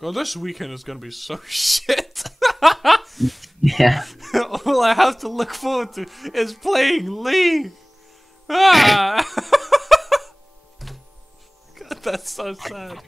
God, this weekend is gonna be so shit. Yeah. All I have to look forward to is playing League. Ah. God, that's so sad.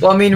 well, I mean,